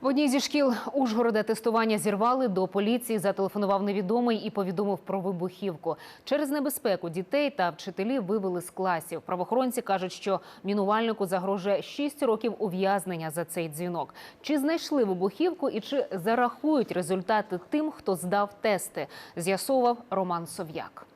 В одній зі шкіл Ужгорода тестування зірвали. До поліції зателефонував невідомий і повідомив про вибухівку. Через небезпеку дітей та вчителів вивели з класів. Правоохоронці кажуть, що мінувальнику загрожує 6 років ув'язнення за цей дзвінок. Чи знайшли вибухівку і чи зарахують результати тим, хто здав тести? З'ясовував Роман Сов'як.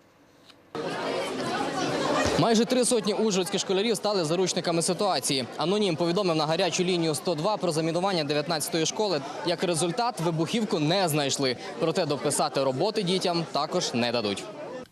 Майже три сотні ужгородських школярів стали заручниками ситуації. Анонім повідомив на гарячу лінію 102 про замінування 19-ї школи. Як результат, вибухівку не знайшли. Проте дописати роботи дітям також не дадуть.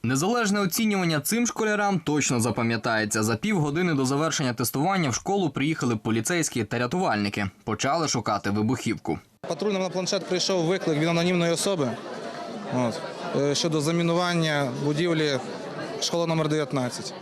Незалежне оцінювання цим школярам точно запам'ятається. За півгодини до завершення тестування в школу приїхали поліцейські та рятувальники. Почали шукати вибухівку. Патрульним на планшет прийшов виклик від анонімної особи от, е, щодо замінування будівлі школа номер 19.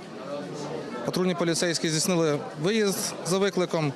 Патрульні поліцейські здійснили виїзд за викликом.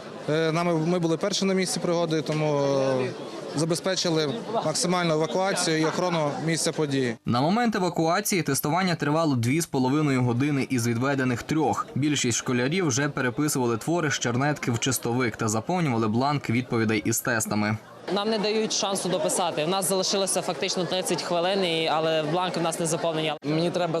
Е, Нами ми були перші на місці пригоди, тому е, забезпечили максимальну евакуацію і охорону місця події. На момент евакуації тестування тривало дві з половиною години із відведених трьох. Більшість школярів вже переписували твори з чернетки в чистовик та заповнювали бланк відповідей із тестами. Нам не дають шансу дописати. У нас залишилося фактично 30 хвилин, але бланки в нас не заповнені. Мені треба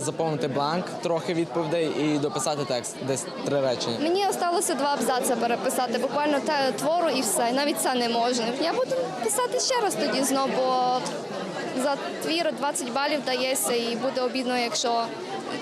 заповнити бланк, трохи відповідей і дописати текст, десь три речення. Мені залишилося два абзаци переписати, буквально те твору і все. Навіть це не можна. Я буду писати ще раз тоді знову, бо за твір 20 балів дається і буде обідно, якщо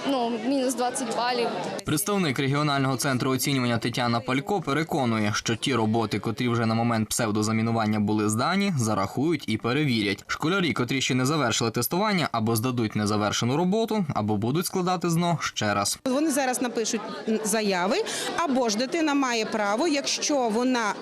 ну, мінус 20 балів. Представник регіонального центру оцінювання Тетяна Палько переконує, що ті роботи, котрі вже на момент псевдозамінування були здані, зарахують і перевірять. Школярі, котрі ще не завершили тестування, або здадуть незавершену роботу, або будуть складати ЗНО ще раз. Вони зараз напишуть заяви, або ж дитина має право, якщо вона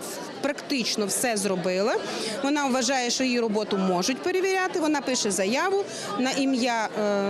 практично все зробила, вона вважає, що її роботу можуть перевіряти. Вона пише заяву на ім'я е,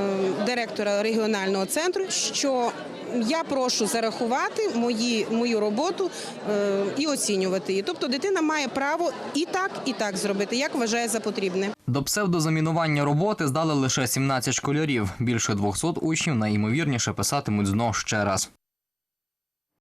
директора регіонального центру, що я прошу зарахувати мої, мою роботу е, і оцінювати її. Тобто дитина має право і так, і так зробити, як вважає за потрібне. До псевдозамінування роботи здали лише 17 школярів. Більше 200 учнів найімовірніше писатимуть ЗНО ще раз.